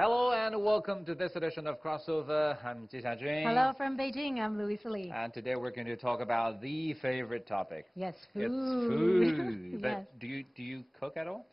Hello and welcome to this edition of Crossover. I'm Ji Xiaojun. Hello from Beijing. I'm Louisa Lee. And today we're going to talk about the favorite topic. Yes, food. It's food. yes. But do you do you cook at all?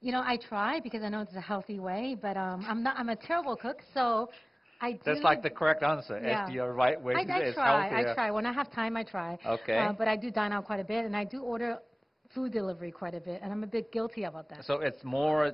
You know, I try because I know it's a healthy way, but um, I'm not. I'm a terrible cook, so I do. That's like the correct answer. Yeah. It's your right way. I, I it's try. healthier. I try. When I have time, I try. Okay. Uh, but I do dine out quite a bit, and I do order food delivery quite a bit, and I'm a bit guilty about that. So it's more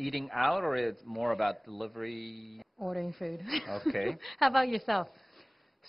eating out, or it's more about delivery. Ordering food. Okay. How about yourself?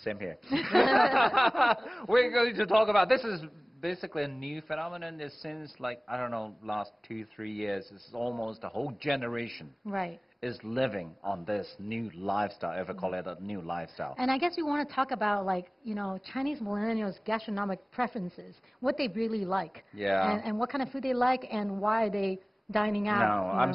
Same here. We're going to talk about this is basically a new phenomenon. It's since like I don't know last two three years. It's almost a whole generation Right. is living on this new lifestyle. If I call it a new lifestyle. And I guess we want to talk about like you know Chinese millennials' gastronomic preferences, what they really like, Yeah. and, and what kind of food they like, and why they dining out. No, you I'm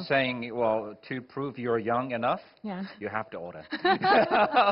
saying well to prove you're young enough. Yeah. You have to order.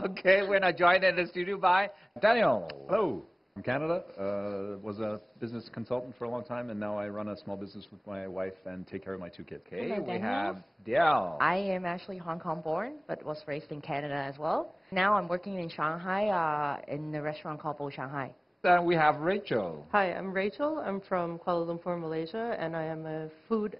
okay, we're now joined in the studio by Daniel. Hello, from Canada. Uh, was a business consultant for a long time, and now I run a small business with my wife and take care of my two kids. Okay, Hello, we Daniel. have Diao. I am actually Hong Kong born, but was raised in Canada as well. Now I'm working in Shanghai uh, in a restaurant called Bo Shanghai. Then we have Rachel. Hi, I'm Rachel. I'm from Kuala Lumpur, Malaysia, and I am a food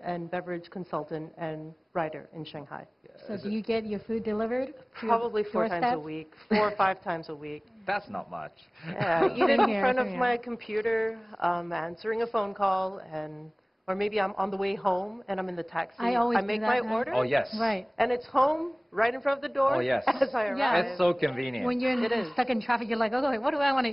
and beverage consultant and writer in Shanghai. So do you get your food delivered? Probably four times a week, four or five times a week. That's not much. Yeah, even in front of same my computer, um, answering a phone call, and or maybe I'm on the way home and I'm in the taxi. I always do make that my now. order, Oh yes. Right. and it's home right in front of the door Oh, yes. as I arrive. Yeah. It's so convenient. When you're in, It is. stuck in traffic, you're like, okay, what do I want to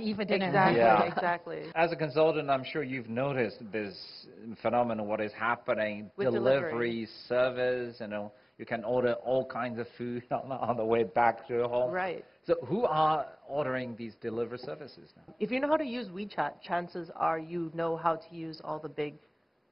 eat for dinner? Exactly, Yeah. exactly. As a consultant, I'm sure you've noticed this phenomenon, what is happening, With delivery service, you know, you can order all kinds of food on, on the way back to your home. Right. So who are ordering these delivery services now? If you know how to use WeChat, chances are you know how to use all the big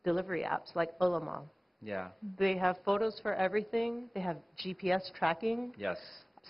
delivery apps like Ele.me. Yeah, They have photos for everything. They have GPS tracking, yes.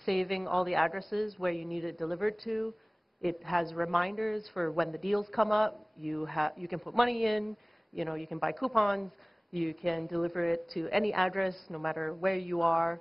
saving all the addresses where you need it delivered to. It has reminders for when the deals come up. You ha- you can put money in. You know, you can buy coupons. You can deliver it to any address, no matter where you are.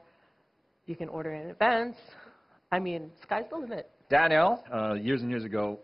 You can order in advance. I mean, sky's the limit. Daniel? Uh, years and years ago,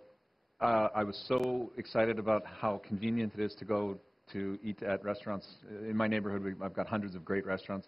uh, I was so excited about how convenient it is to go to eat at restaurants. Uh, In my neighborhood, we, I've got hundreds of great restaurants.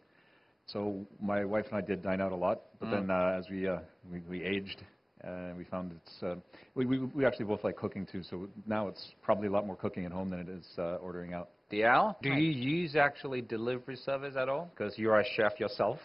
So my wife and I did dine out a lot, but then uh, as we, uh, we we aged, uh, we found it's uh, we, we we actually both like cooking too. So now it's probably a lot more cooking at home than it is uh, ordering out. Diao? Do you use actually delivery service at all? Because you're a chef yourself.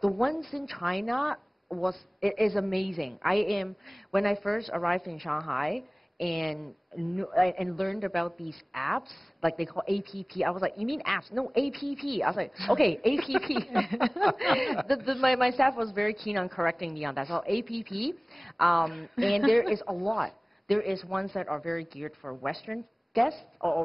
The ones in China was it is amazing. I am when I first arrived in Shanghai and knew, and learned about these apps like they call APP. I was like, you mean apps? No, APP. I was like, okay, APP. the, the, my my staff was very keen on correcting me on that. So APP, um, and there is a lot. There is ones that are very geared for Western guests or, or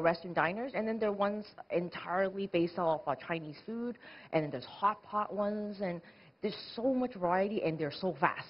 Western diners, and then there are ones entirely based off uh, Chinese food, and then there's hot pot ones, and there's so much variety, and they're so fast.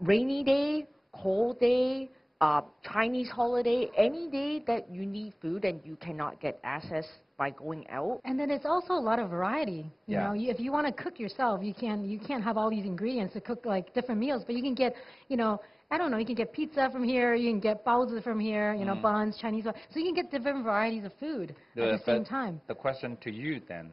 Rainy day, cold day, uh, Chinese holiday, any day that you need food and you cannot get access by going out. And then it's also a lot of variety. You Yeah. know, you, if you want to cook yourself, you can you can't have all these ingredients to cook like different meals, but you can get, you know, I don't know, you can get pizza from here, you can get baozi from here, you know, buns, Chinese, so you can get different varieties of food The- at the same time. The question to you then,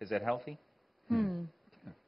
is it healthy? Hmm.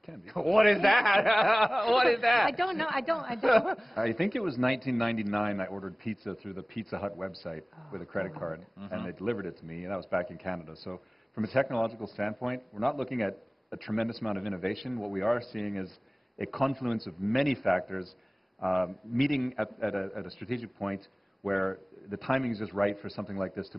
Can be. what is that? what is that? I don't know. I don't. I don't. I think it was 1999. I ordered pizza through the Pizza Hut website with a credit card, and they delivered it to me, and that was back in Canada. So, from a technological standpoint, we're not looking at a tremendous amount of innovation. What we are seeing is a confluence of many factors um, meeting at, at, a, at a strategic point where the timing is just right for something like this to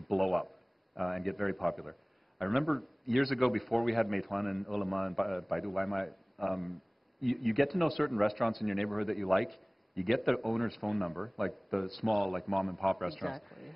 blow up uh, and get very popular. I remember years ago, before we had Meituan and Ele.me and Ba- uh, Baidu Waimai, um, you, you get to know certain restaurants in your neighborhood that you like. You get the owner's phone number, like the small, like mom and pop restaurants. Exactly.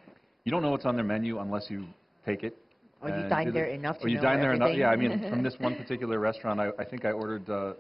You don't know what's on their menu unless you take it. Or you dine the- there enough to Or you know dine there enough. Yeah, I mean, from this one particular restaurant, I, I think I ordered uh,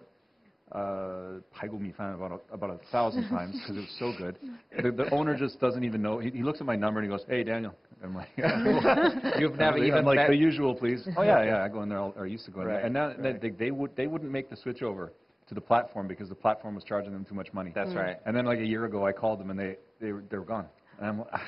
uh, paigu mi fan about a, about a thousand times because it was so good. The, the owner just doesn't even know. He, he looks at my number and he goes, "Hey, Daniel, I'm like, You've never I'm like met- the usual, please. Oh yeah, yeah. I go in there, all- or used to go in there, and now they- they, they would they wouldn't make the switch over to the platform because the platform was charging them too much money. That's right. And then like a year ago, I called them and they they were, they were gone, and I'm ah,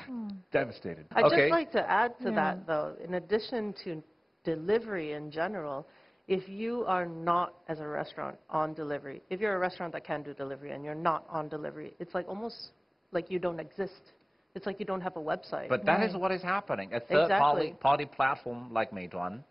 devastated. I'd Okay. just like to add to Yeah. that, though, in addition to delivery in general, if you are not, as a restaurant, on delivery, if you're a restaurant that can do delivery and you're not on delivery, it's like almost like you don't exist. It's like you don't have a website. But that is Right. what is happening. A third party, Exactly. party platform like Meituan,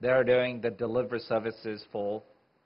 they're doing the delivery services for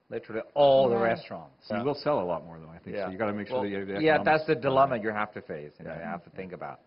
literally all the restaurants. So you will sell a lot more though, I think. So you got to make sure Well, that you have the Yeah, that's the dilemma you have to face, you know, Yeah. you have to think about.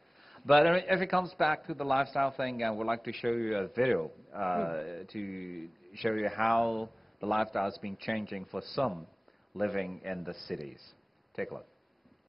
But I mean, if it comes back to the lifestyle thing, I would like to show you a video uh, to show you how the lifestyle has been changing for some living in the cities. Take a look.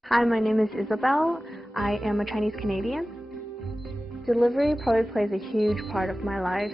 Hi, my name is Isabel. I am a Chinese Canadian. Delivery probably plays a huge part of my life.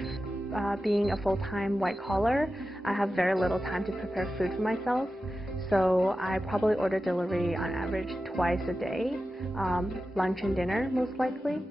Uh, being a full-time white collar, I have very little time to prepare food for myself. So I probably order delivery on average twice a day, um, lunch and dinner most likely.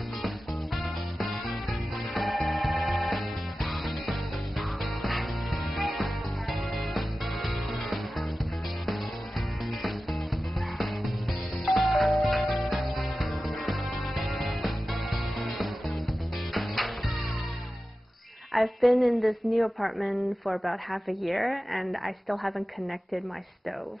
I've been in this new apartment for about half a year and I still haven't connected my stove.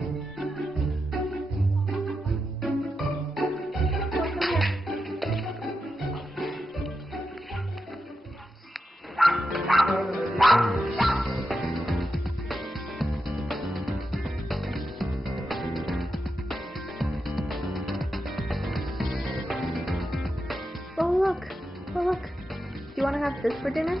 this for dinner?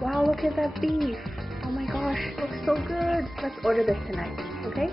Wow, look at that beef. Oh my gosh, looks so good. Let's order this tonight, okay?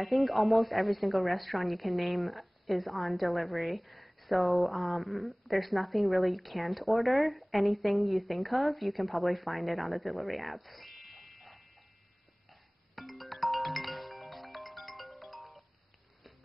I think almost every single restaurant you can name is on delivery. So um, there's nothing really you can't order. Anything you think of, you can probably find it on the delivery apps.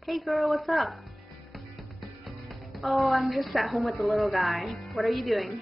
Hey girl, what's up? Oh, I'm just at home with the little guy. What are you doing?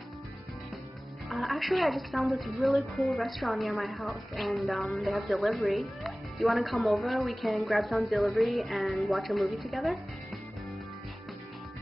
Uh, actually, I just found this really cool restaurant near my house, and um, they have delivery. You want to come over? We can grab some delivery and watch a movie together.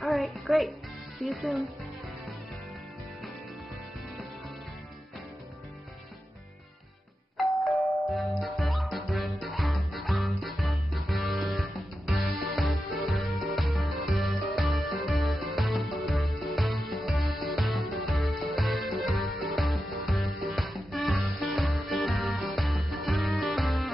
All right, great. See you soon.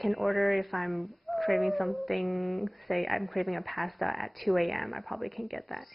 Can order if I'm craving something, say I'm craving a pasta at 2 a.m., I probably can get that.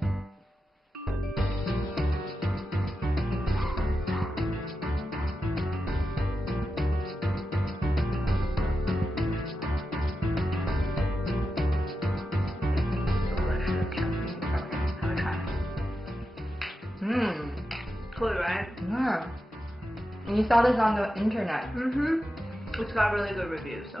And you saw this on the internet. Mm-hmm. Which got really good reviews, so.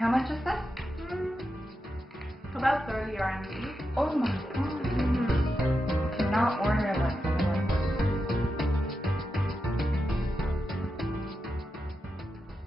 How much is this? About 30 RMB. Oh my god. Cannot order it like.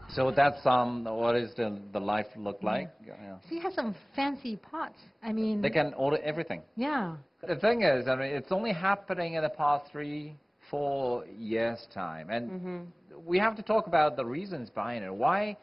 So that's um, what is the, the life look like? Yeah. So you have some fancy pots. I mean, They can order everything. yeah. The thing is, I mean, it's only happening in the past three, four years' time. And we have to talk about the reasons behind it. Why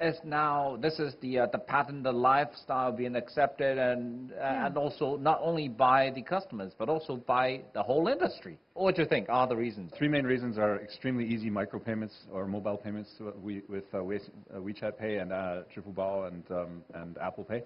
is now this is the uh, the pattern, the lifestyle being accepted, and uh, and also not only by the customers but also by the whole industry. What do you think are the reasons? Three main reasons are extremely easy micropayments or mobile payments we, with uh, uh, WeChat Pay and uh, Bao and, um, and Apple Pay.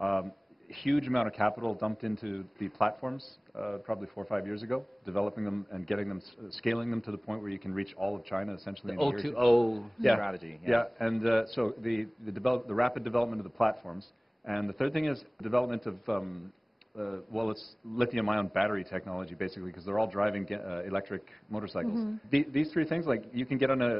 Um, huge amount of capital dumped into the platforms uh, probably four or five years ago, developing them and getting them, uh, scaling them to the point where you can reach all of China essentially The in a year or two. O2O Yeah. strategy. Yeah, and uh, so the, the, develop, the rapid development of the platforms. And the third thing is development of, um, uh, well, it's lithium-ion battery technology, basically, because they're all driving ga- uh, electric motorcycles. The, these three things, like you can get on a,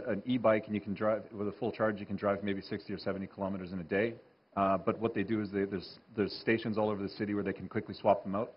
an e-bike and you can drive, with a full charge, you can drive maybe 60 or 70 kilometers in a day. Uh, but what they do is they, there's, there's stations all over the city where they can quickly swap them out.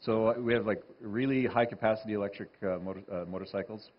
So uh, we have like really high-capacity electric uh, motor, uh, motorcycles,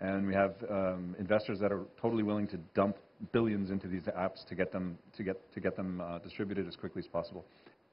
and we have um, investors that are totally willing to dump billions into these apps to get them to get to get them uh, distributed as quickly as possible.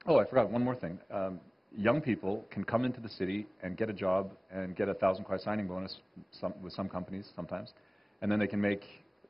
Oh, I forgot one more thing. Um, young people can come into the city and get a job and get a thousand kuai signing bonus some, with some companies sometimes, and then they can make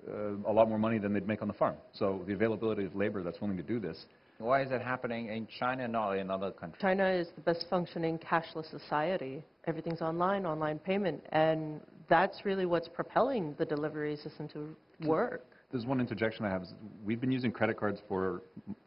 uh, a lot more money than they'd make on the farm. So the availability of labor that's willing to do this Why is it happening in China, and not in other countries? China is the best functioning cashless society. Everything's online, online payment, and that's really what's propelling the delivery system to work. There's one interjection I have. Is we've been using credit cards for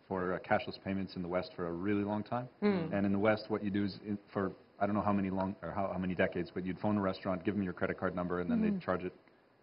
for uh, cashless payments in the West for a really long time. And in the West, what you do is in, for I don't know how many long or how, how many decades, but you'd phone a restaurant, give them your credit card number, and then they'd charge it,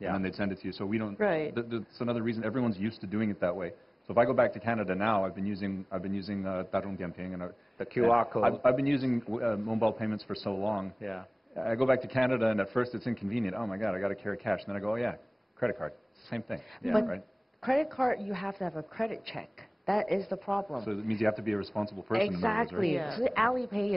Yeah. and then they'd send it to you. So we don't. Right. th- th- It's another reason everyone's used to doing it that way. So if I go back to Canada now, I've been using I've been using uh, Dazhong Dianping and I, The QR I've. I've been using uh, mobile payments for so long. Yeah. I go back to Canada, and at first it's inconvenient. Oh my God, I got to carry cash. And then I go, oh yeah, credit card. Same thing. Yeah. But Right. credit card, you have to have a credit check. That is the problem. So it means you have to be a responsible person. in other words, right? Exactly. Yeah. So Alipay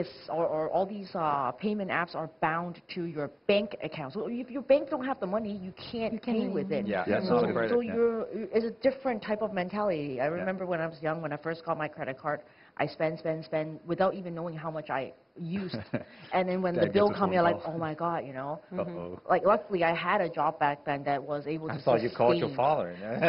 is, or, or all these uh, payment apps are bound to your bank account. So if your bank don't have the money, you can't You pay can't- with it. Yeah, Yeah, so- not So, a credit. so you're, it's a different type of mentality. I remember when I was young, when I first got my credit card, I spend, spend, spend without even knowing how much I used. and then when Dad the gets bill a come, phone you're like, call. oh my God, you know. Uh-oh. Like luckily, I had a job back then that was able to. I thought you called your sustain- father. no, no, no, no.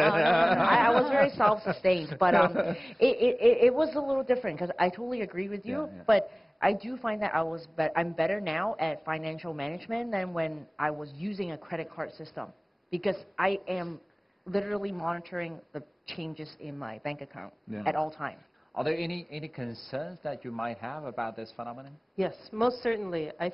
I, I was very self-sustained, but um, it, it, it, it was a little different because I totally agree with you. Yeah, yeah. But I do find that I was be- I'm better now at financial management than when I was using a credit card system because I am literally monitoring the changes in my bank account Yeah. at all times. Are there any, any concerns that you might have about this phenomenon? Yes, most certainly. I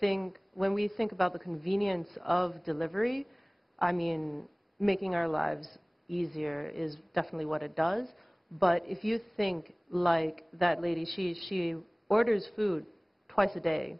think when we think about the convenience of delivery, I mean, making our lives easier is definitely what it does. But if you think like that lady, she, she orders food twice a day,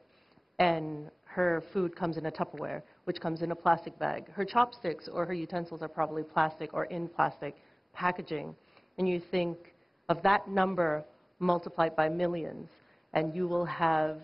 and her food comes in a Tupperware, which comes in a plastic bag. Her chopsticks or her utensils are probably plastic or in plastic packaging. And you think of that number multiplied by millions, and you will have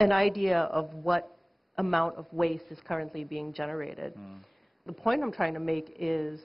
an idea of what amount of waste is currently being generated. Hmm. The point I'm trying to make is,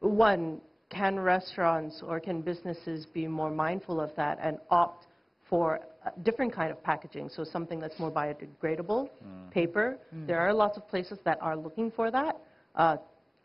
one, can restaurants or can businesses be more mindful of that and opt for a different kind of packaging, so something that's more biodegradable, hmm. paper. Hmm. There are lots of places that are looking for that. Uh,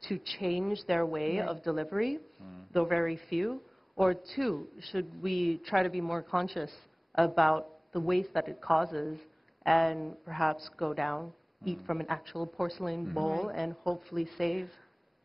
to change their way mm-hmm. of delivery, mm-hmm. though very few. Or two, should we try to be more conscious about the waste that it causes and perhaps go down, eat mm-hmm. from an actual porcelain bowl, and hopefully save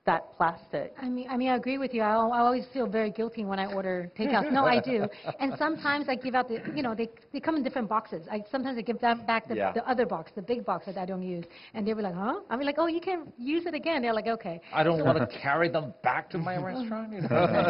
that plastic? I mean, I mean, I agree with you. I, I always feel very guilty when I order takeout. No, I do. And sometimes I give out the, you know, they, they come in different boxes. I sometimes I give them back the, Yeah. the other box, the big box that I don't use, and they were like, huh? I mean, like, oh, you can use it again. They're like, okay. I don't want to carry them back to my restaurant. you know?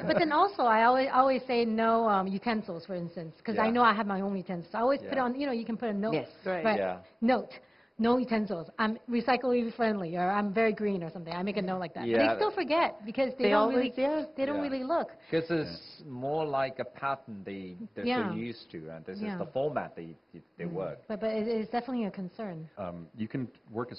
but then also, I always, always say no um, utensils, for instance, because I know I have my own utensils. I always put on, you know, you can put a note. Yes. Right. Yeah. Note. No utensils. I'm recycling friendly, or I'm very green, or something. I make a note like that. But Yeah. they still forget because they, They don't always- really, yeah. they don't Yeah. really look. Because it's more like a pattern they, they're Yeah. so used to, and this Yeah. is the format they, they work. But, but it is definitely a concern. um, you can work as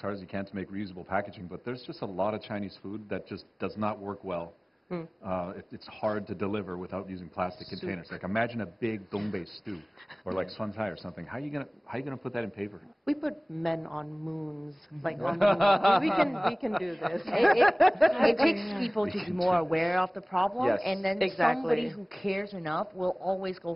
hard as you can to make reusable packaging, but there's just a lot of Chinese food that just does not work well Uh, it, it's hard to deliver without using plastic containers. Like imagine a big Dongbei stew or like Sun Thai or something. How are you gonna how are you gonna put that in paper? We put men on moons, like on the moon. We can, we can do this. it, it, it takes people to be more aware of the problem, Yes, and then exactly. somebody who cares enough will always go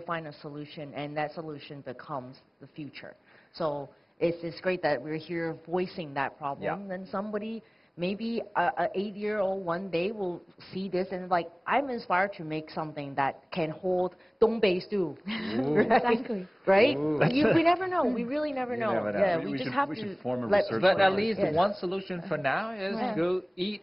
find a solution, and that solution becomes the future. So it's, it's great that we're here voicing that problem. Then somebody, maybe a, a eight-year-old one day will see this and like, I'm inspired to make something that can hold Dongbei stew. right? Exactly. Right? You, we never know. We really never You know. never know. Yeah, We- we, we just should- have we to should form a let- research But at least Yes. one solution for now is Right. go eat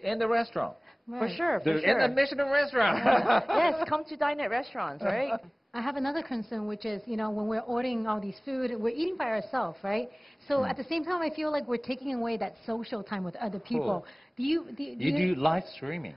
in the restaurant. For sure, for There- In the sure. Michelin restaurant. yes, come to dine at restaurants, right? I have another concern, which is, you know, when we're ordering all these food, we're eating by ourselves, right? So hmm. at the same time, I feel like we're taking away that social time with other people. Do you, do, you- do You do live streaming.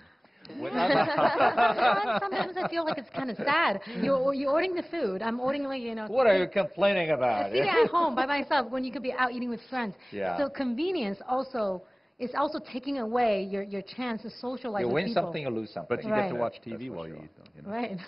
Sometimes sometimes I feel like it's kind of sad. You're, you're ordering the food. I'm ordering like, you know, What are you complaining about? sitting at home by myself when you could be out eating with friends. Yeah. So convenience also is also taking away your, your chance to socialize You with win people. something, you lose something. But you get to watch TV for while you eat, though. You know? Right.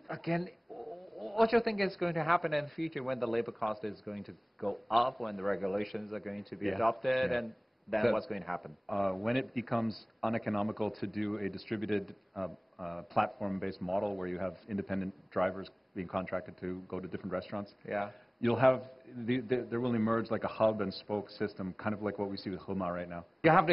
Again, what do you think is going to happen in the future when the labor cost is going to go up, when the regulations are going to be Yeah, adopted, yeah. and then The- what's going to happen? uh, when it becomes uneconomical to do a distributed uh, uh, platform-based model where you have independent drivers being contracted to go to different restaurants, Yeah. You'll have the, the, there will emerge like a hub and spoke system, kind of like what we see with Hema right now. You have to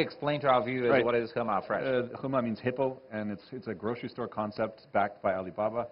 explain to our viewers Right. what is Hema Fresh. Uh, Hema means hippo, and it's it's a grocery store concept backed by Alibaba,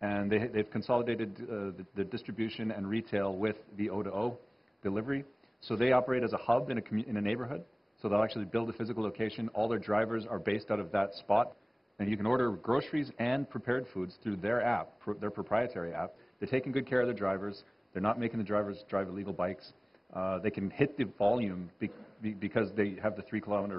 and they they've consolidated uh, the, the distribution and retail with the O2O delivery. So they operate as a hub in a in a neighborhood. So they'll actually build a physical location. All their drivers are based out of that spot, and you can order groceries and prepared foods through their app, pr- their proprietary app. They're taking good care of their drivers. They're not making the drivers drive illegal bikes. Uh, they can hit the volume be, be, because they have the three kilometer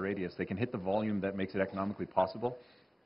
radius. They can hit the volume that makes it economically possible,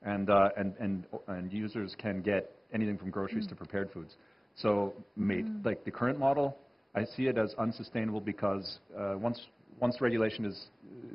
and uh, and and and users can get anything from groceries to prepared foods. So, made, like the current model, I see it as unsustainable because uh, once once regulation is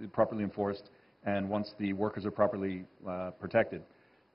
uh, properly enforced and once the workers are properly uh, protected,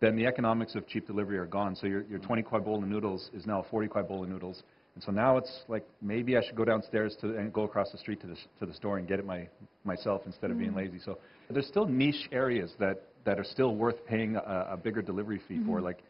then the economics of cheap delivery are gone. So your, your 20 kwai bowl of noodles is now a 40 kwai bowl of noodles. And so now it's like maybe I should go downstairs to and go across the street to the, to the store and get it my, myself instead of being lazy. So there's still niche areas that, that are still worth paying a, a bigger delivery fee for. Like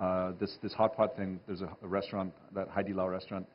uh, this, this hot pot thing, there's a, a restaurant, that Haidilao restaurant.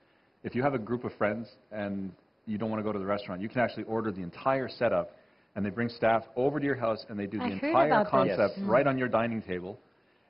If you have a group of friends and you don't want to go to the restaurant, you can actually order the entire setup and they bring staff over to your house and they do the I entire concept Yes. right on your dining table.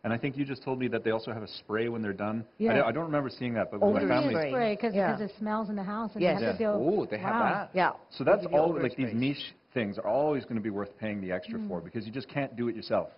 And I think you just told me that they also have a spray when they're done. I, Yeah. don't, I don't remember seeing that, but with my Odor family. spray. spray because Yeah. it smells in the house and Yes. you have to deal. Oh, they have wow. that. Yeah. So that's give you all, odor like these sprays. niche things are always going to be worth paying the extra for Mm. because you just can't do it yourself.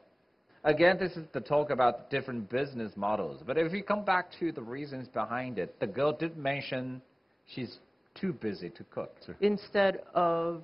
Again, this is the talk about different business models. But if you come back to the reasons behind it, the girl did mention she's too busy to cook. Instead of,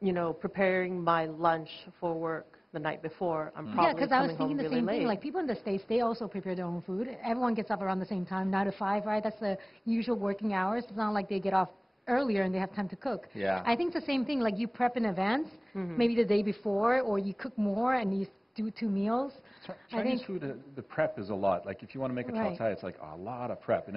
you know, preparing my lunch for work the night before, I'm probably doing Yeah, probably because I was coming home thinking the really same thing. Like people in the States, they also prepare their own food. Everyone gets up around the same time, 9 to 5, right? That's the usual working hours. It's not like they get off earlier and they have time to cook. Yeah. I think it's the same thing. Like you prep in advance, maybe the day before, or you cook more and you do two meals. Ch- I Chinese think- food, uh, the prep is a lot. Like if you want to make a chow Right. tai, it's like a lot of prep. In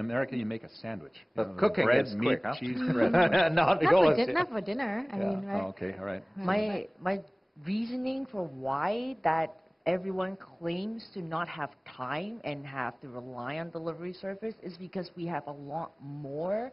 America, you make a sandwich. You But know, the cooking bread, is meat, quick, huh? cheese, bread. not Not for, yours. din- not for dinner. I yeah. mean, right? Oh, okay, all right. My my reasoning for why that everyone claims to not have time and have to rely on delivery service is because we have a lot more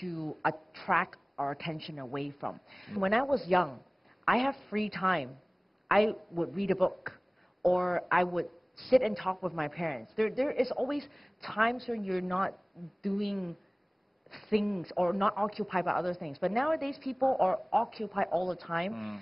to attract our attention away from. Mm. When I was young, I have free time. I would read a book or I would sit and talk with my parents. There there is always times when you're not doing things or not occupied by other things. But nowadays, people are occupied all the time mm.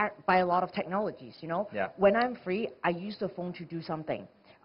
At, by a lot of technologies. You know, Yeah. when I'm free, I use the phone to do something.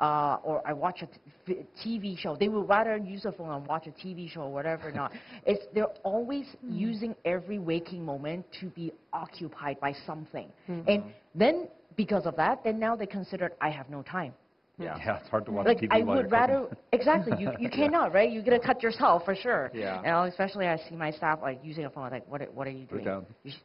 Uh, or I watch a t- v- TV show. They would rather use the phone and watch a TV show or whatever not. It's, they're always using every waking moment to be occupied by something. And then, because of that, then now they consider I have no time. Yeah. Yeah, it's hard to watch Like TV I would you're rather exactly you you cannot right you're gonna cut yourself for sure Yeah. and especially I see my staff like using a phone like what are- what are you doing? Put it doing down. You s-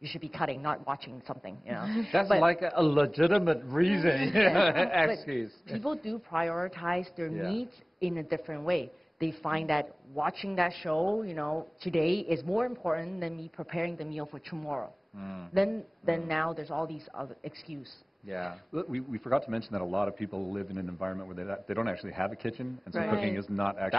you should be cutting, not watching something, you know. That's But- like a, a legitimate reason, excuse. people do prioritize their Yeah. needs in a different way. They find that watching that show, you know, today is more important than me preparing the meal for tomorrow. Mm, Then, then now there's all these other excuse. Yeah. We, we forgot to mention that a lot of people live in an environment where they, don't- they don't actually have a kitchen, and so Right. cooking is not actually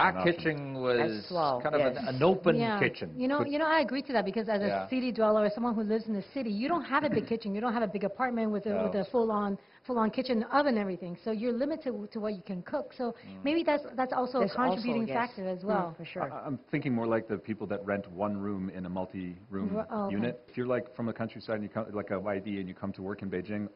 That an kitchen was well, kind of an, yes. an open yeah. kitchen. You know, you know, I agree to that because as a city dweller or someone who lives in the city, you don't have a big kitchen. You don't have a big apartment with a, with a full-on, full-on kitchen oven and everything. So you're limited to what you can cook. So Mm. maybe that's, that's also There's a also, contributing yes. factor as Mm, well. for sure. I- I'm thinking more like the people that rent one room in a multi-room Ru- oh, okay. unit. If you're like from the countryside and you come, like a YD and you come to work in Beijing,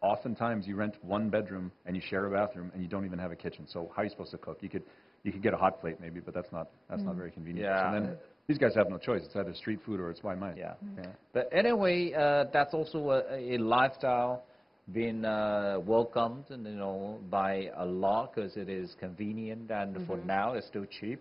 oftentimes you rent one bedroom and you share a bathroom and you don't even have a kitchen. So how are you supposed to cook? You could, you could get a hot plate maybe, but that's not, that's Mm. not very convenient. Yeah. So then these guys have no choice. It's either street food or it's Wai Mai. Yeah. Mm. yeah. But anyway, uh, that's also a, a lifestyle being uh, welcomed, and, you know, by a lot because it is convenient and for now it's still cheap,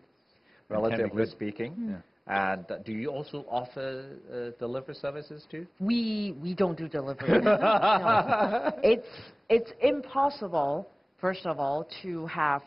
And can be relatively good. speaking. Hmm. And uh, do you also offer uh, delivery services too? We, we don't do delivery. No. It's, it's impossible, first of all, to have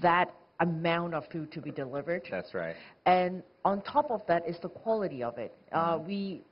that amount of food to be delivered. That's right. And on top of that is the quality of it. Uh, we,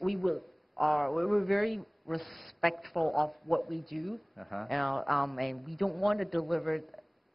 we will, are, we- we're very respectful of what we do, Uh-huh. you know, um, and we don't want to deliver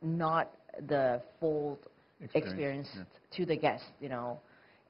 not the full Experience, experience to the guest, you know.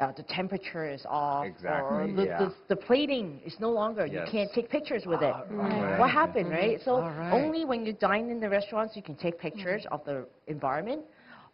Uh, the temperature is off, or Exactly, the, yeah. the, the plating is no longer. Yes. You can't take pictures with it. Right. What happened, right? So All right. only when you dine in the restaurants you can take pictures of the environment,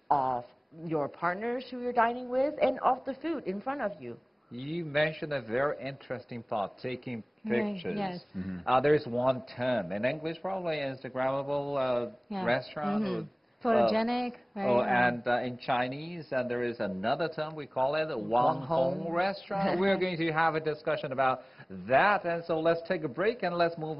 of your partners who you're dining with, and of the food in front of you. You mentioned a very interesting part, taking pictures. Right, pictures. yes. Uh, there is one term in English, probably Instagrammable uh, Yeah. restaurant. Photogenic, right? Oh, and uh, in Chinese, and there is another term we call it Wang Hong Hong. restaurant. We're going to have a discussion about that, and so let's take a break and let's move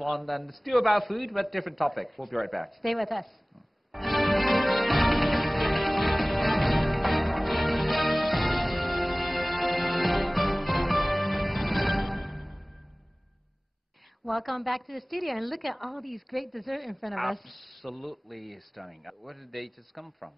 on and still about food, but different topic. We'll be right back. Stay with us. Welcome back to the studio, and look at all these great dessert in front of us. Absolutely stunning. Uh, Where did they just come from?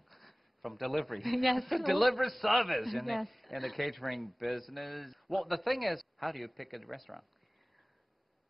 From delivery. Yes. delivery service in, Yes. the, in the catering business. Well, the thing is, how do you pick a restaurant?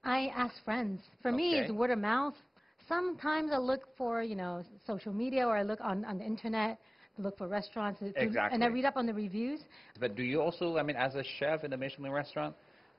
I ask friends. For me, it's word of mouth. Sometimes I look for, you know, social media or I look on, on the internet to look for restaurants. to- And I read up on the reviews. But do you also, I mean, as a chef in a Michelin restaurant,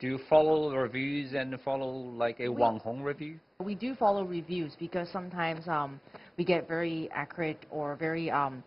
do you follow reviews and follow like a Wang Hong review? We do follow reviews because sometimes um, we get very accurate or very um,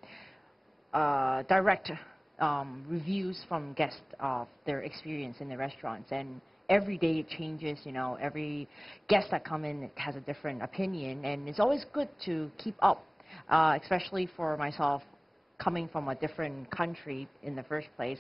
uh, direct um, reviews from guests of their experience in the restaurants. And every day it changes, you know, every guest that come in has a different opinion. And it's always good to keep up, uh, especially for myself coming from a different country in the first place.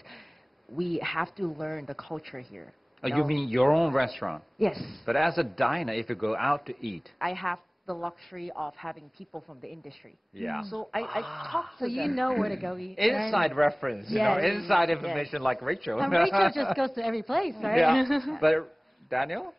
We have to learn the culture here. Oh, you mean your own restaurant? Yes. But as a diner, if you go out to eat, I have the luxury of having people from the industry. yeah. So I, I talk to So you know where to go eat. right? Inside reference, you know, Yes. inside Yes. information like Rachel. And Rachel just goes to every place, right? yeah. But Daniel,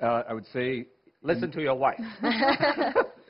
Uh, I would say listen to your wife.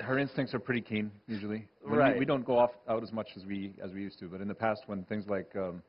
her instincts are pretty keen usually. When Right. We, we don't go off out as much as we as we used to, but in the past, when things like um,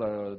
uh,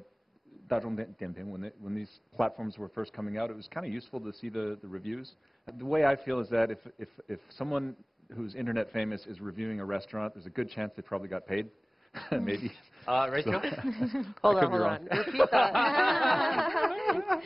大众点点评, when they, when these platforms were first coming out, it was kind of useful to see the, the reviews. The way I feel is that if if if someone who's internet famous is reviewing a restaurant, there's a good chance they probably got paid, maybe. Uh, Rachel? Hold I on, could be hold wrong. on. Repeat that.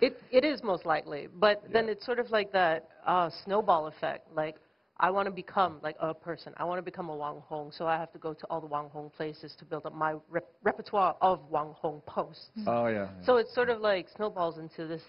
it, it is most likely, but then Yeah. it's sort of like that uh, snowball effect. Like, I want to become like a person. I want to become a Wang Hong, so I have to go to all the Wang Hong places to build up my rep- repertoire of Wang Hong posts. Oh yeah. yeah. So it's sort of like snowballs into this,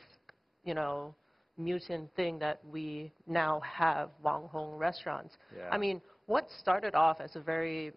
you know, mutant thing that we now have Wang Hong restaurants. Yeah. I mean, what started off as a very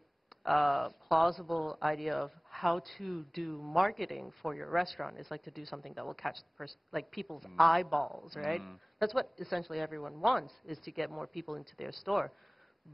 uh, plausible idea of how to do marketing for your restaurant is like to do something that will catch the like people's mm. eyeballs, right? Mm-hmm. That's what essentially everyone wants is to get more people into their store.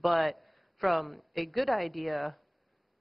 But from a good idea,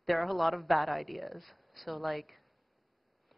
there are a lot of bad ideas. So like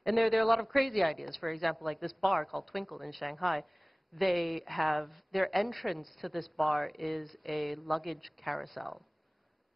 And there, there are a lot of crazy ideas. For example, like this bar called Twinkle in Shanghai. They have, their entrance to this bar is a luggage carousel.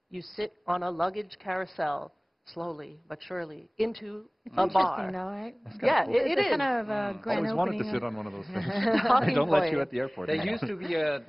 You sit on a luggage carousel slowly but surely into It's a interesting, bar. though, right? Yeah, cool. it, it it's is. kind of a grand Always wanted to sit on one of those things. Talking they don't let you at the airport. There used to be a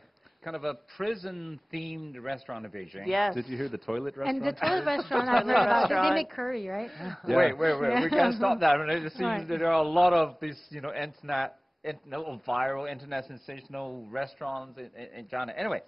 kind of a prison-themed restaurant in Beijing. Yes. Did you hear the toilet restaurant? And the toilet restaurant, I've heard about. They- They restaurant. make curry, right? Yeah. Wait, wait, wait. We Yeah. can't stop that. I mean, it seems Right. that there are a lot of these, you know, internet, in, no, viral, internet sensational restaurants in, in, in China. Anyway,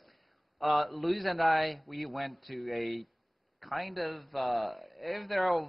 uh, Louise and I, we went to a kind of, uh, if they're a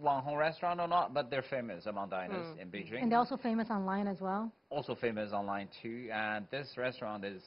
Wang Hong restaurant or not, but they're famous among diners in Beijing. And they're also famous online as well. also famous online too. And this restaurant is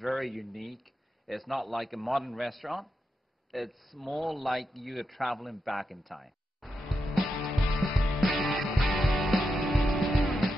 very unique. It's not like a modern restaurant. It's more like you are traveling back in time.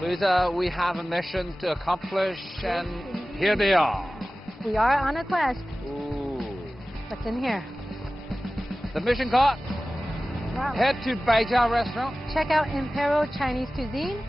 Louisa, we have a mission to accomplish, and here they are. We are on a quest. Ooh. What's in here? The mission card, Wow. head to Baijia restaurant. Check out Imperial Chinese cuisine.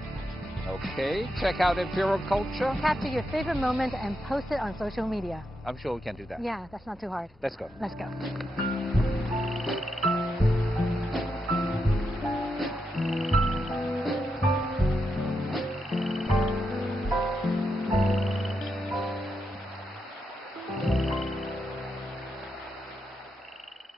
Okay, check out Imperial culture. Capture your favorite moment and post it on social media. I'm sure we can do that. Yeah, that's not too hard. Let's go. Let's go.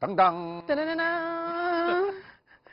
Dun dun. Da-da-da-da.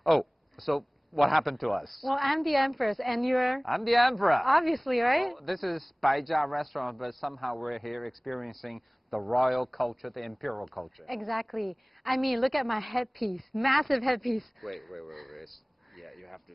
Oh, so what happened to us? Well, I'm the Empress, and you're I'm the emperor. obviously, right? Oh, This is Baijia restaurant, but somehow we're here experiencing the royal culture, the imperial culture. Exactly. I mean, look at my headpiece. Massive headpiece. Wait, wait, wait, wait. It's- Yeah, you have to.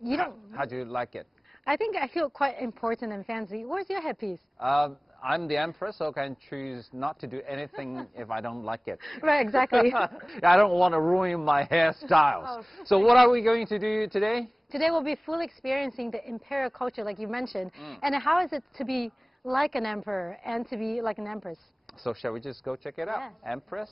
You don't. How do you like it? I think I feel quite important and fancy. Where's your headpiece? Um, I'm the emperor, so I can choose not to do anything if I don't like it. Right, exactly. I don't want to ruin my hairstyles. Oh. So what are we going to do today? Today we'll be fully experiencing the imperial culture, like you mentioned, Mm. and how is it to be like an emperor and to be like an empress? So shall we just go check it out? Yes. Empress?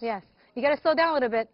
Yes. You got to slow down a little bit.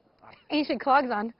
Ancient clogs on.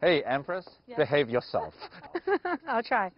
Hey, Empress, behave yourself. I'll try.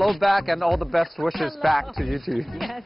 Hello back and all the best wishes back to you too. yes.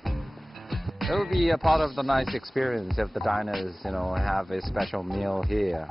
It would be a part of the nice experience if the diners, you know, have a special meal here.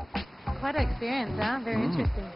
Quite an experience, huh? Very Mm. interesting.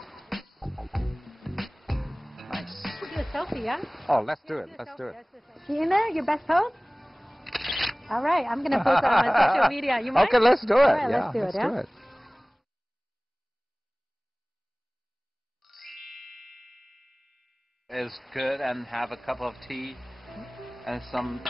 Nice. We'll do a selfie, yeah? Oh, let's do it. Let's do it. Gina, your best pose? All right, I'm going to post that on my social media. You mind? Okay, let's do it. All right, yeah, let's do it, yeah? It's good and have a cup of tea and some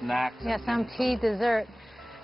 snacks. Yeah, some tea, dessert.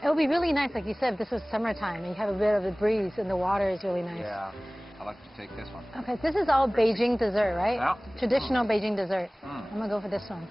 It would be really nice, like you said, if this was summertime and you have a bit of a breeze and the water is really nice. Yeah, I like to take this one. Okay, this is all Beijing dessert, right? Yeah. Traditional Beijing dessert. Mm. I'm gonna go for this one.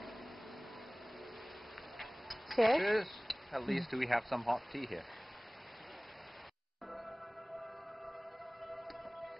Cheers. Cheers. At least do we have some hot tea here.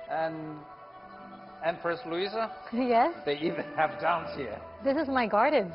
And Empress Louisa, yes, they even have downs here. this is my garden.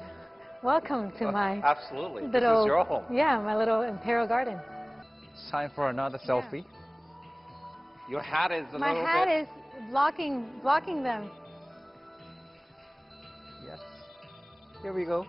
Welcome to my Absolutely. This little is your home. yeah, my little imperial garden. It's time for another selfie. Your hat is a my little hat bit. is blocking blocking them. Yes. Here we go.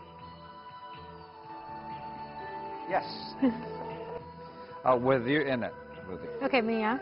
Yes. uh, with you in it. With you. Okay, Mia.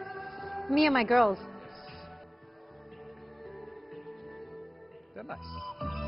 Me and my girls. Nice.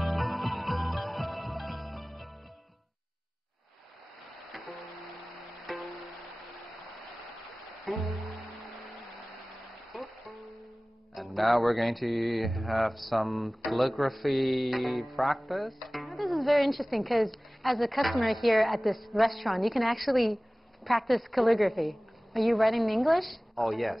Now we're going to have some calligraphy practice. This is very interesting because as a customer here at this restaurant, you can actually practice calligraphy. Are you writing in English? Oh, yes.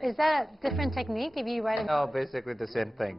Is that a different technique if you write in No, basically the same thing.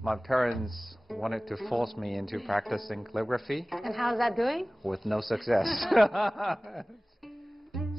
My parents wanted to force me into practicing calligraphy And how's that doing? with no success.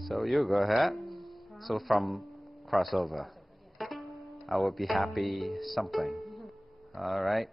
so you go ahead. So from crossover, I would be happy something. All right.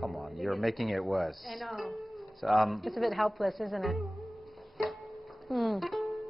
Come on, you're making it worse. I know. So, um, It's a bit helpless, isn't it? Hmm.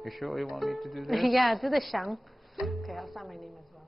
you sure you want me to do this? yeah, do the shang. Okay, I'll sign my name as well.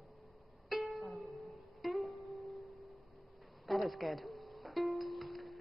That is good.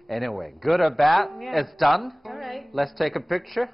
Anyway, good or bad, Yeah. it's done. All right. Let's take a picture.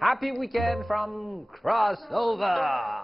Happy weekend from Crossover.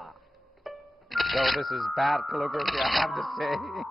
So this is bad calligraphy, I have to say.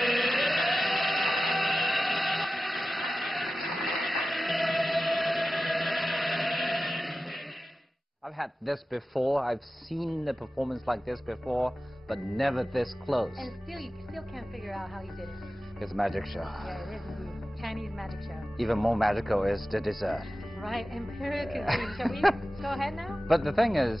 Had this before. I've seen the performance like this before, but never this close. And still, you still can't figure out how he did it. It's a magic show. Yeah, it is indeed. Chinese magic show. Even more magical is the dessert. Right, imperial cuisine. Shall we go ahead now? But the thing is,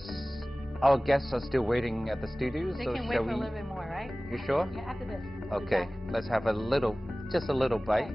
our guests are still waiting at the studio, They so can wait for a little bit more, right? You sure? Yeah, after this. Okay, let's have a little, just a little bite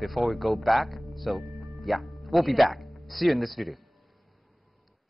before we go back. So, yeah, we'll be back. See you in the studio.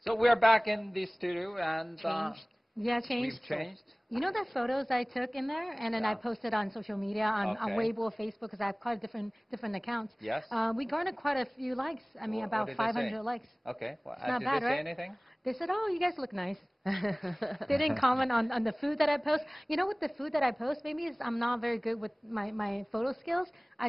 So we're back in the studio and uh, Yeah, changed. we've changed. You know the photos I took in there, and then I posted on social media, on, on Okay. Weibo, Facebook, because I have quite different different accounts. Yes. Uh, we garnered quite a few likes. I mean, What- what about did they say? 500 likes. Okay. Well, It's not did bad, they say right? anything? They said, "Oh, you guys look nice." they didn't comment on, on the food that I post. You know, with the food that I post, maybe it's, I'm not very good with my, my photo skills. I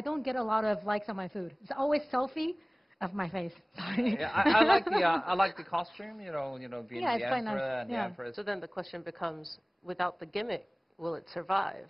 don't get a lot of likes on my food. It's always selfie of my face. Sorry. Yeah, I, I like the uh, I like the costume. You know, you know, being Yeah, the it's quite nice, and yeah. the empress. So then the question becomes, without the gimmick, will it survive?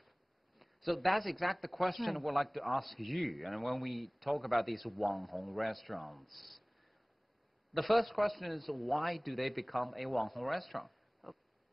So that's exactly the question Right. we'd like to ask you. And when we talk about these Wang Hong restaurants, the first question is why do they become a Wang Hong restaurant?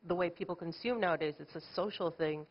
the way people consume nowadays, it's a social thing.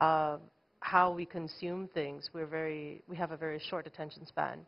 Uh, how we consume things, we're very, we have a very short attention span,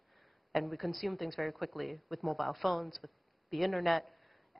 and we consume things very quickly with mobile phones, with the internet,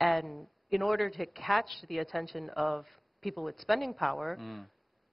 and in order to catch the attention of people with spending power, mm.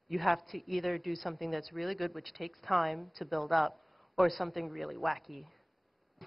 you have to either do something that's really good, which takes time to build up, or something really wacky.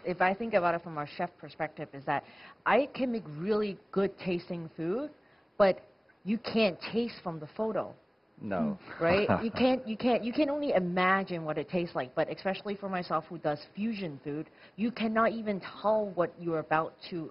if I think about it from a chef perspective, is that I can make really good tasting food, but you can't taste from the photo, No. Mm, right? you can't, you can't, you can only imagine what it tastes like. But especially for myself, who does fusion food, you cannot even tell what you're about to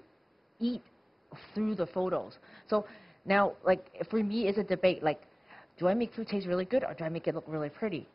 eat through the photos. So now, like for me, it's a debate. Like, do I make food taste really good, or do I make it look really pretty?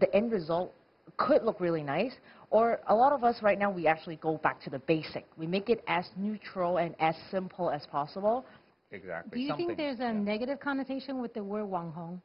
the end result could look really nice, or a lot of us right now, we actually go back to the basic. We make it as neutral and as simple as possible. Exactly. Do you Something- think there's a yeah. negative connotation with the word Wang Hong?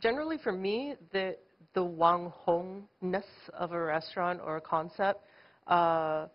Generally, for me, the the Wang Hong-ness of a restaurant or a concept uh,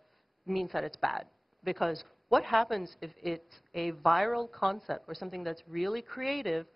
means that it's bad. Because what happens if it's a viral concept or something that's really creative,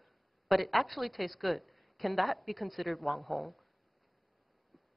but it actually tastes good? Can that be considered Wang Hong?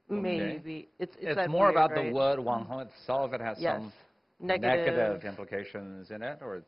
Maybe. It's, it's, It's more weird, about right? the word Wang Hong itself. It has Yes. some Negative. negative implications in it, or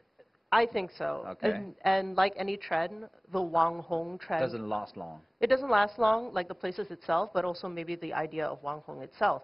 I think so. Okay. And, and like any trend, the Wang Hong trend, Doesn't last long. it doesn't last long, like the places itself, but also maybe the idea of Wang Hong itself.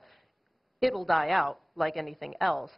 It'll die out like anything else.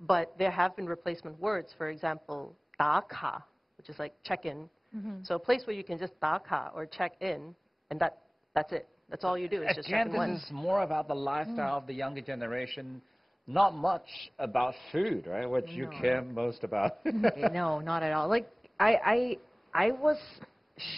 But there have been replacement words. For example, da ka, which is like check-in. Mm-hmm. So a place where you can just da ka or check in, and that, that's it. That's all you do is just check Again, in once. this is more about the lifestyle mm. of the younger generation, not much about food, right? What you care most about. No, not at all. Like I, I, I was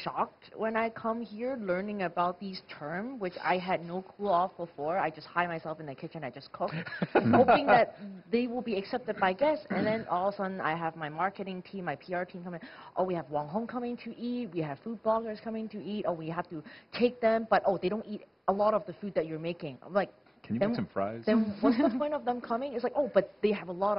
shocked when I come here learning about these terms, which I had no clue of before. I just hide myself in the kitchen, I just cook, hoping that they will be accepted by guests. And then all of a sudden, I have my marketing team, my PR team coming. Oh, we have Wang Hong coming to eat. We have food bloggers coming to eat. Oh, we have to take them, but oh, they don't eat a lot of the food that you're making. I'm like, Can you Then- make some fries? then what's the point of them coming? It's like, oh, but they have a lot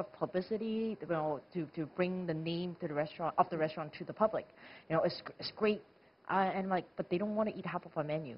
of publicity, you know, to, to bring the name to the restaurant of the restaurant to the public. You know, it's, it's great. Uh, and like, but they don't want to eat half of our menu.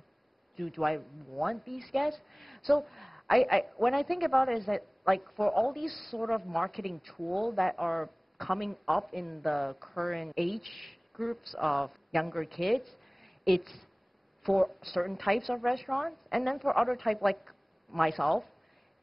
Do do I want these guests? So, I, I when I think about it, is that like for all these sort of marketing tools that are coming up in the current age groups of younger kids, it's for certain types of restaurants, and then for other type like myself,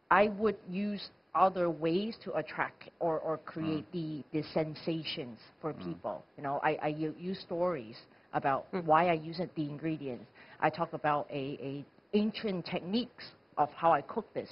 I would use other ways to attract or, or create mm. the, the sensations for mm. people. You know, I, I use stories about mm. why I use it, the ingredients. I talk about a, a ancient techniques of how I cook this.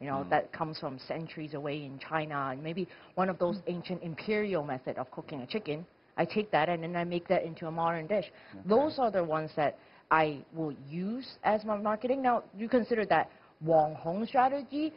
You know, that comes from centuries away in China, and maybe one of those ancient imperial method of cooking a chicken. I take that and then I make that into a modern dish. Those are the ones that I will use as my marketing. Now, you consider that Wang Hong strategy,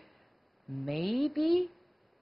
maybe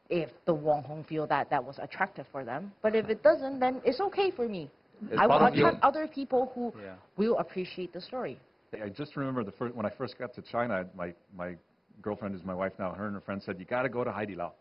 if the Wang Hong feel that that was attractive for them. But if it doesn't, then it's okay for me. It's I will part of attract other people who Yeah. will appreciate the story. I just remember the first, when I first got to China, my, my girlfriend is my wife now, her and her friend said, you got to go to Haidilao.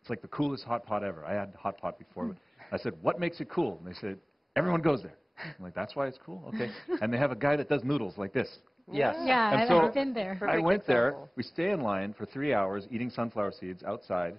It's like the coolest hot pot ever. I had hot pot before. but I said, what makes it cool? And they said, everyone goes there. I'm like, that's why it's cool? Okay. and they have a guy that does noodles like this. Yes. Yeah, And I- so- I've been there. I Perfect went there. example. We stay in line for three hours eating sunflower seeds outside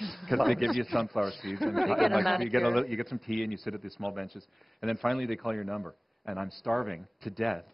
because they give you sunflower seeds and, You and get a like, you get a manicure. little, you get some tea and you sit at these small benches and then finally they call your number and I'm starving to death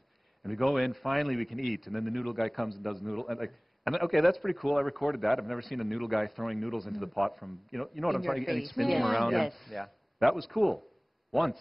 and we go in finally we can eat and then the noodle guy comes and does noodle and like and okay that's pretty cool I recorded that I've never seen a noodle guy throwing noodles into the mm. pot from you know you know what In I'm your talking and face. he's spinning them Yes, around and yes. Yeah. that was cool once.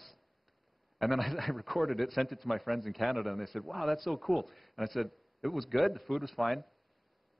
And then I, I recorded it, sent it to my friends in Canada, and they said, wow, that's so cool. And I said, it was good, the food was fine.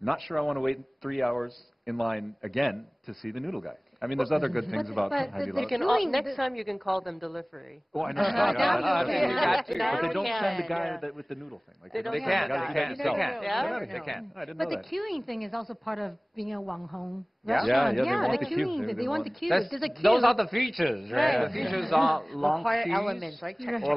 Not sure I want to wait three hours in line again to see the noodle guy. I mean, there's other good things about but Hai Di the- You can, Doing next time you can call them delivery. Oh, I know. Uh, yeah, that that's- would that's be really good. good. That But they don't be send the guy yeah. with the noodle thing. Like They don't They can. that. They can. They They don't. Yeah? They can. I didn't But know the that. queuing thing is also part of being a Wang Hong restaurant. Yeah, yeah, they yeah want the the queue. queuing. They- They, they want want- the queue. There's a queue. those are the features, right? Right. The features are long Required queues. elements, right? Or a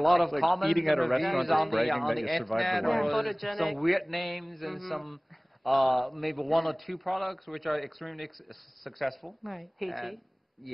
lot of Like comments eating at a restaurant on the, bragging on that the you survived the or some weird names and some uh, maybe one or two products which are extremely ex- successful. Right. Haiti. And-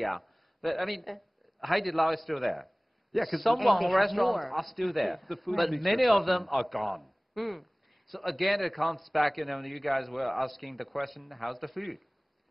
yeah, but I mean, Eh. Hai Lao is still there. Yeah, because Some And they Wang have restaurants more. are still there, the food but speaks for many of them are gone. Mm. So again, it comes back, you know, you guys were asking the question, how's the food?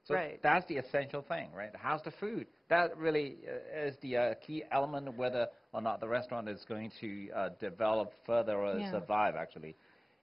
So Right. that's the essential thing, right? How's the food? That really uh, is the uh, key element of whether or not the restaurant is going to uh, develop further or Yeah. survive, actually,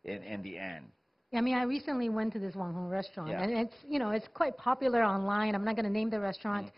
in, in the end. Yeah, I mean, I recently went to this Wang Hong restaurant, Yeah. and it's you know it's quite popular online. I'm not going to name the restaurant.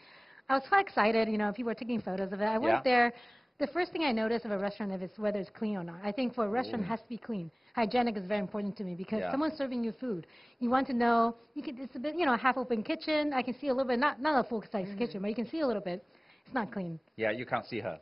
I was quite excited. You know, people were taking photos of it. I Mm-hmm. Yeah. went there. The first thing I noticed of a restaurant if it's whether it's clean or not. I think for a restaurant it has to be clean. Hygienic is very important to me because Yeah. someone's serving you food. You want to know. You can. It's a bit you know half open kitchen. I can see a little bit. Not not a full size kitchen, but you can see a little bit. It's not clean. Yeah, you can't see her.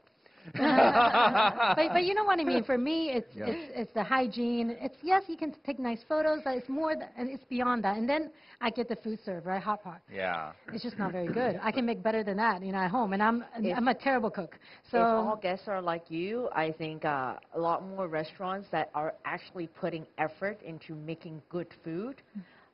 but, but you know what I mean. For me, it's Yeah. it's it's the hygiene. It's yes, you can take nice photos, but it's more th- and it's beyond that. And then I get the food served, right, hot pot. Yeah. It's just not very good. I can make better than that, you know, at home. And I'm If- I'm a terrible cook. So if all So guests are like you, I think uh, a lot more restaurants that are actually putting effort into making good food,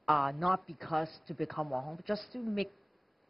uh, not because to become Wang Hong, but just to make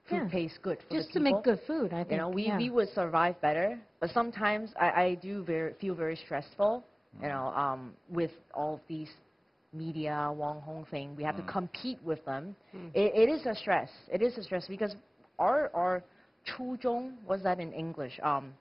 food yeah. good for just to make good food. I think you know we, yeah. we would survive better, but sometimes I, I do very, feel very stressful. You mm. know, um, with all these media Wang Hong thing, we have mm. to compete with them. Mm. It, it is a stress. It is a stress because our our chuzhong was that in English? Um,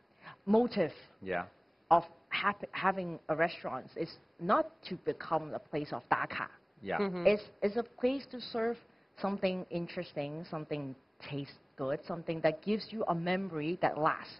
motive. Yeah. Of hap- having a restaurant is not to become a place of daka. Yeah. Mm -hmm. It's it's a place to serve something interesting, something tastes good, something that gives you a memory that lasts.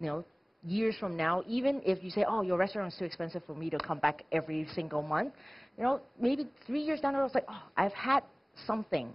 You know, years from now, even if you say, oh, your restaurant is too expensive for me to come back every single month, you know, maybe three years down the road, it's like, oh, I've had something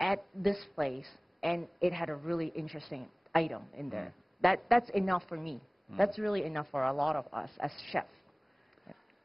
at this place, and it had a really interesting item in there. That, that's enough for me. That's really enough for a lot of us as chefs.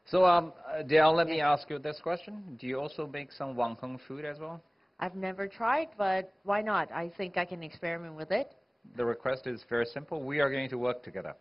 So, um, uh, Dale, let me ask you this question. Do you also make some Wang Hong food as well? I've never tried, but why not? I think I can experiment with it. The request is very simple. We are going to work together.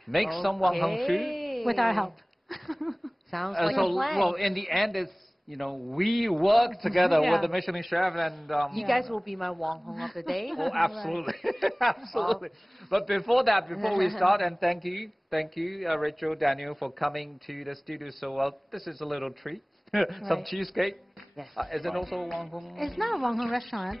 Make some Wang Hong food. With our help. Sounds Uh, like so, a plan. well, in the end, it's you know we work together Yeah. with the Michelin chef, and um, you guys will be my Wang Hong of the day. Oh, absolutely, absolutely. But before that, before we start, and thank you, thank you, uh, Rachel, Daniel, for coming to the studio. So, well, this is a little treat, some Right. cheesecake. Yes. Uh, is it also a Wang Hong? It's not a Wang Hong restaurant,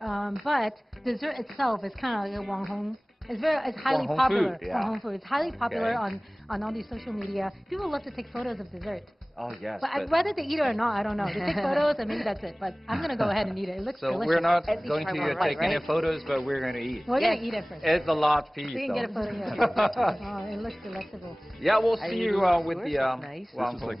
um, but dessert itself is kind of like a Wang Hong. It's very, it's highly Hong popular. food, yeah. Wang Hong food. It's highly popular Okay. on on all these social media. People love to take photos of dessert, Oh yes. but I, but- whether they eat it or not, I don't know. They take photos and maybe that's it. But I'm gonna go ahead and eat it. It looks so delicious. we're not At going to one uh, right, take any right? photos, but we're going to eat. We're Yes. gonna eat it first. It's a large piece. we can get a though. photo. Yeah. oh, it looks delectable. Yeah, we'll see you you uh, with the um, Nice. This This is like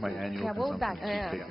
my annual Yeah, we'll consumption back-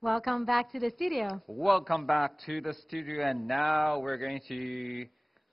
Welcome back to the studio. Welcome back to the studio, and now we're going to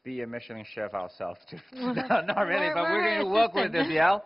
be a Michelin chef ourselves. too. no, not really, We're- but we're we're going to work with assistant. Danielle.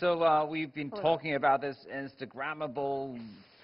So uh, we've been talking about this Instagrammable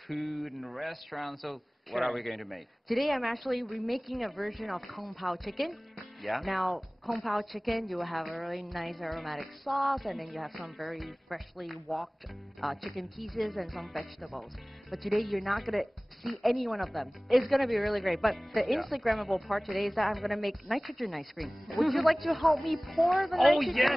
food and restaurants. So what are we going to make? Today I'm actually remaking a version of Kung Pao chicken. Yeah. Now, Kung Pao chicken, you will have a really nice aromatic sauce, and then you have some very freshly walked uh, chicken pieces and some vegetables. But today you're not gonna see any one of them. It's gonna be really great. But the Yeah. Instagrammable part today is that I'm gonna make nitrogen ice cream. Would you like to help me pour the nitrogen? Oh nitrogen yes,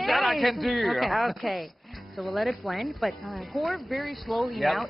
in? that I can do. Okay. Okay, so we'll let it blend, but All right. pour very slowly Yep. now.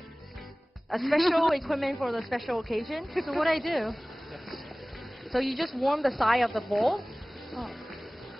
A special equipment for the special occasion. So what I do? So you just warm the side of the bowl. Oh,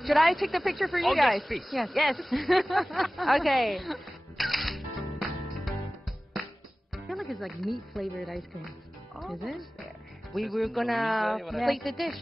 Should I take the picture for you Oh, guys? yes, please. yes. Yes. okay. I feel like it's like meat flavored ice cream. Oh, is it? there. We were gonna Louisa, plate the dish.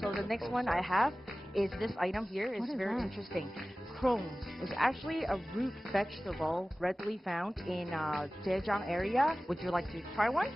So the next one I have is this item here. It's What is very that? interesting. Crone is actually a root vegetable readily found in uh, Zhejiang area. Would you like to try one?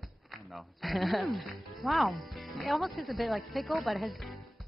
No. Mm, wow. It almost tastes a bit like pickle, but it has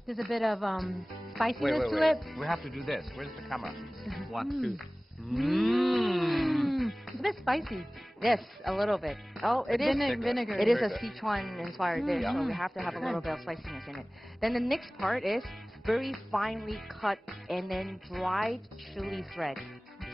there's a bit of um, spiciness Wait, wait, to wait. it. We have to do this. Where's the camera? One, two. Mm. It's a bit spicy. Yes, a little bit. Oh, it is. Vine- vinegar. It is a. Sichuan-inspired mm, dish, so we have to have a little bit of spiciness in it. Then the next part is very finely cut and then dried chili thread.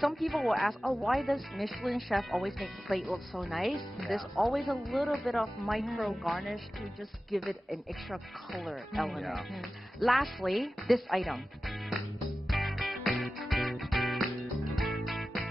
Some people will ask, oh, why does Michelin chef always make the plate look so nice? There's always a little bit of micro mm. garnish to just give it an extra color mm. element. Yeah. Mm-hmm. Lastly, this item.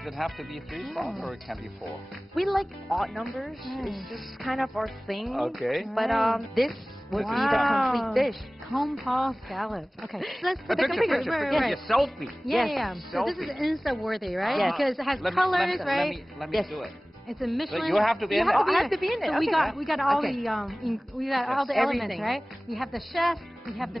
It have to be three spots or it can be four? We like odd numbers. Nice. It's just kind of our thing. Okay. But um, this would be the complete dish. Kung Pao scallop. Okay, let's A put the picture, picture. picture, right, right, Yeah, selfie. Yeah, Yes. yeah. So this is Selfie. Insta-worthy, right? Ah. Because it has Let me, colors, let me, right? Let me, let me Yes. do it. It's a Michelin. you have to be you in have it? to Oh, I have to be in it. So we got we got all Okay. the um in, we got all Yes. the elements, right? We have the chef, we have the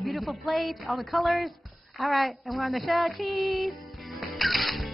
beautiful plate, all the colors. All right, and we're on the show. Cheese.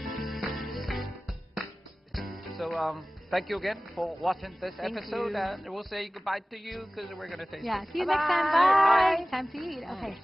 So um, thank you again for watching this Thank episode, you. and we'll say goodbye to you because we're gonna taste Yeah. it. See you next time. Bye-bye. Time to eat. Okay.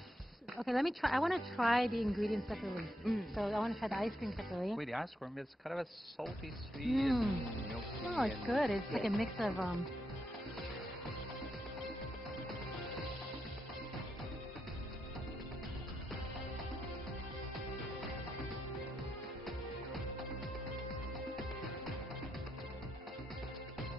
Okay. Let me try. I want to try the ingredients separately. Mm. So I want to try the ice cream separately. Wait, the ice cream is kind of a salty, sweet, Mm. milky. Oh, it's good. It's like a mix of um